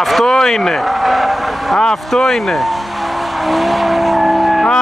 Αυτό είναι. Αυτό είναι.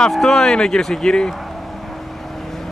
Αυτό είναι κύριε και κύριοι.